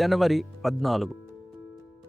జనవరి పద్నాలుగు.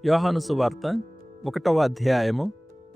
యోహాను సువార్త ఒకటవ అధ్యాయము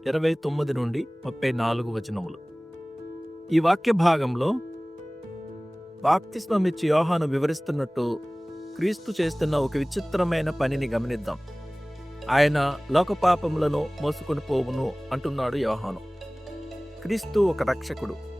ఇరవై తొమ్మిది నుండి ముప్పై నాలుగు వచనములు. ఈ వాక్య భాగంలో బాప్తిస్మమిచ్చి యోహాను వివరిస్తున్నట్టు క్రీస్తు చేస్తున్న ఒక విచిత్రమైన పనిని గమనిద్దాం. ఆయన లోకపాపములను మోసుకొని పోవును అంటున్నాడు యోహాను. క్రీస్తు ఒక రక్షకుడు.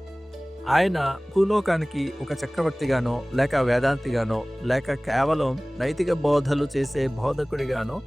ఆయన భూలోకానికి ఒక చక్రవర్తిగానో లేక వేదాంతిగానో లేక కేవలం నైతిక బోధలు చేసే బోధకుడిగానో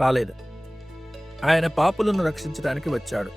రాలేదు. ఆయన పాపులను రక్షించడానికి వచ్చాడు.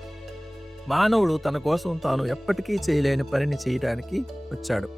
మానవుడు తన కోసం తాను ఎప్పటికీ చేయలేని పనిని చేయడానికి వచ్చాడు.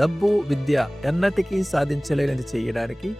డబ్బు విద్య ఎన్నటికీ సాధించలేనిది చేయడానికి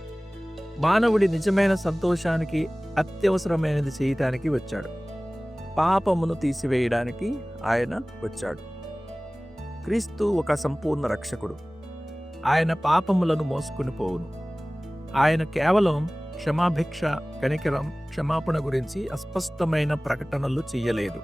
మానవుడి నిజమైన సంతోషానికి అత్యవసరమైనది చేయటానికి వచ్చాడు. పాపమును తీసివేయడానికి ఆయన వచ్చాడు. క్రీస్తు ఒక సంపూర్ణ రక్షకుడు. ఆయన పాపములను మోసుకుని పోవును. ఆయన కేవలం క్షమాభిక్ష కనికరం క్షమాపణ గురించి అస్పష్టమైన ప్రకటనలు చేయలేదు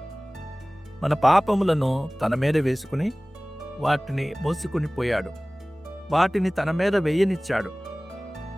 మన పాపములను తన మీద వేసుకుని వాటిని మోసుకుని పోయాడు. వాటిని తన మీద వెయ్యనిచ్చాడు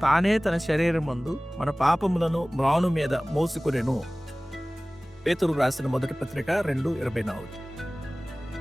తానే తన శరీరం ముందు మన పాపములను మ్రాను మీద మోసుకునేను. పేతురు రాసిన మొదటి పత్రిక రెండు ఇరవై నాలుగు.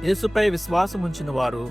యేసుపై విశ్వాసం ఉంచిన వారు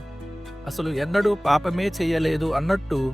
అసలు ఎన్నడూ పాపమే చేయలేదు అన్నట్టు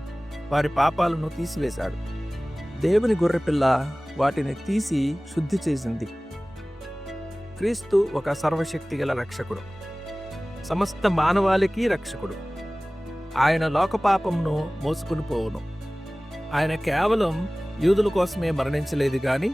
వారి పాపాలను తీసివేశాడు. దేవుని గొర్రెపిల్ల వాటిని తీసి శుద్ధి చేసింది. క్రీస్తు ఒక సర్వశక్తి గల రక్షకుడు సమస్త మానవాళికి రక్షకుడు. ఆయన లోకపాపమును మోసుకుని పోవును. ఆయన కేవలం యూదుల కోసమే మరణించలేదు కానీ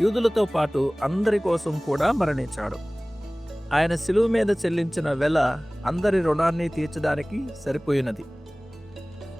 యూదులతో పాటు అందరి కోసం కూడా మరణించాడు. ఆయన శిలువ మీద చెల్లించిన వెల అందరి రుణాన్ని తీర్చడానికి సరిపోయినది.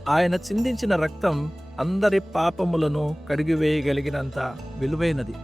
ఆయన చిందించిన రక్తం అందరి పాపములను కడిగివేయగలిగినంత విలువైనది.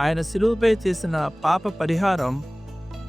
ఆయన శిలువపై చేసిన పాప పరిహారం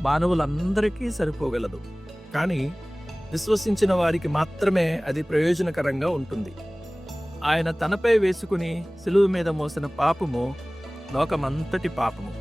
మానవులందరికీ సరిపోగలదు. కానీ విశ్వసించిన వారికి మాత్రమే అది ప్రయోజనకరంగా ఉంటుంది. ఆయన తనపై వేసుకుని శిలువ మీద మోసిన పాపము లోకమంతటి పాపము.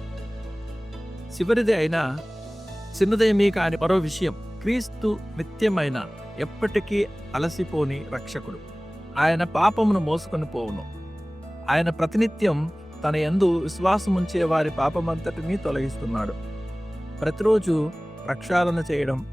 చివరిది అయినా చిన్నదేమీ కాని మరో విషయం. క్రీస్తు నిత్యమైన ఎప్పటికీ అలసిపోని రక్షకుడు. ఆయన పాపమును మోసుకొని పోవును. ఆయన ప్రతినిత్యం తన యందు విశ్వాసముంచే వారి పాపమంతటినీ తొలగిస్తున్నాడు. ప్రతిరోజు ప్రక్షాళన చేయడం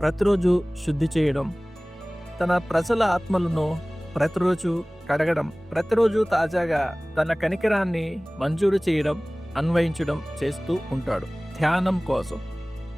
ప్రతిరోజు శుద్ధి చేయడం తన ప్రజల ఆత్మలను ప్రతిరోజు కడగడం ప్రతిరోజు తాజాగా తన కనికరాన్ని మంజూరు చేయడం అన్వయించడం చేస్తూ ఉంటాడు. ధ్యానం కోసం.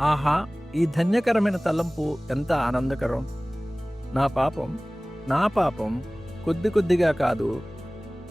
ఆహా ఈ ధన్యకరమైన తలంపు ఎంత ఆనందకరం. నా పాపం నా పాపం కొద్ది కొద్దిగా కాదు.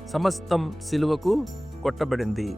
సమస్తం సిలువకు కొట్టబడింది.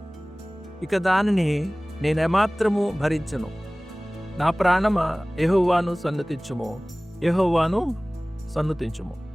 ఇక దానిని నేనేమాత్రము భరించను. నా ప్రాణమా ఎహోవాను సన్నతించుము. ఎహోవాను సన్నతించుము.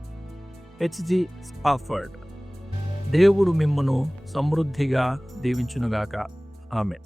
హెచ్జి స్పాఫర్డ్ దేవుడు మిమ్మను సమృద్ధిగా దీవించునుగాక. ఆమె